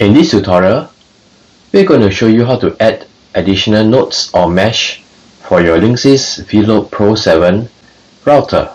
In this tutorial, we're going to show you how to add additional nodes or mesh for your Linksys Velop Pro 7 router.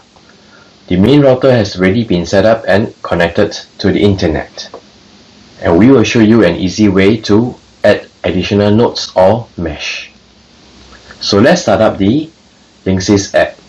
The main router has already been set up and connected to the internet. And we will show you an easy way to add additional nodes or mesh. So let's start up the Linksys app.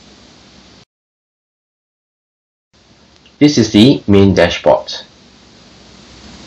This is the main dashboard.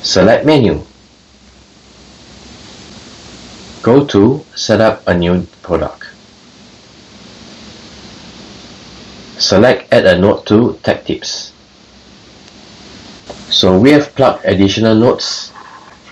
Select menu. Go to set up a new product. Select add a node to tech tips. So we have plugged additional nodes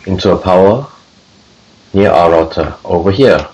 into a power near our router over here.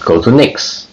Go to next.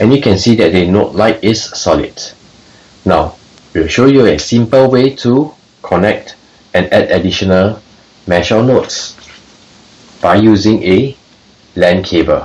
And you can see that the node light is solid. Now, we'll show you a simple way to connect and add additional mesh or nodes by using a LAN cable.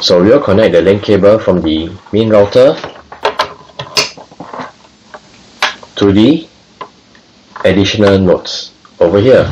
So we'll connect the LAN cable from the main router to the additional nodes over here.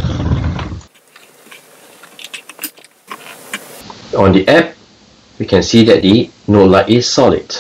On the app, we can see that the node light is solid.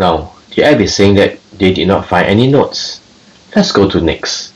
Now, the app is saying that they did not find any nodes. Let's go to next.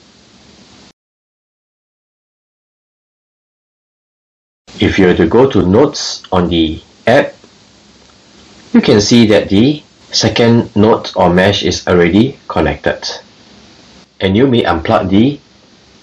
If you were to go to nodes on the app, you can see that the second node or mesh is already connected. And you may unplug the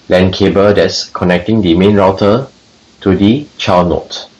LAN cable that's connecting the main router to the child node.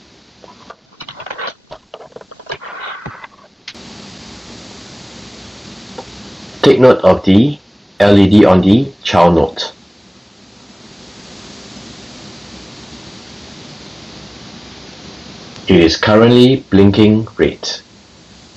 Take note of the LED on the child node. It is currently blinking red,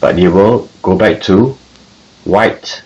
but it will go back to white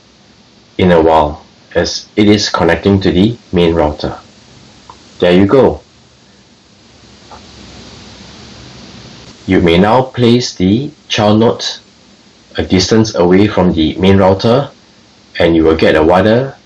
in a while as it is connecting to the main router. There you go. You may now place the child node a distance away from the main router and you will get a wider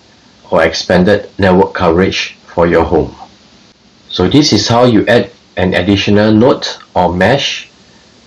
or expanded network coverage for your home. So this is how you add an additional node or mesh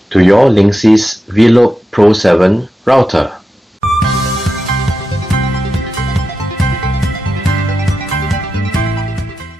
to your Linksys Velop Pro 7 router.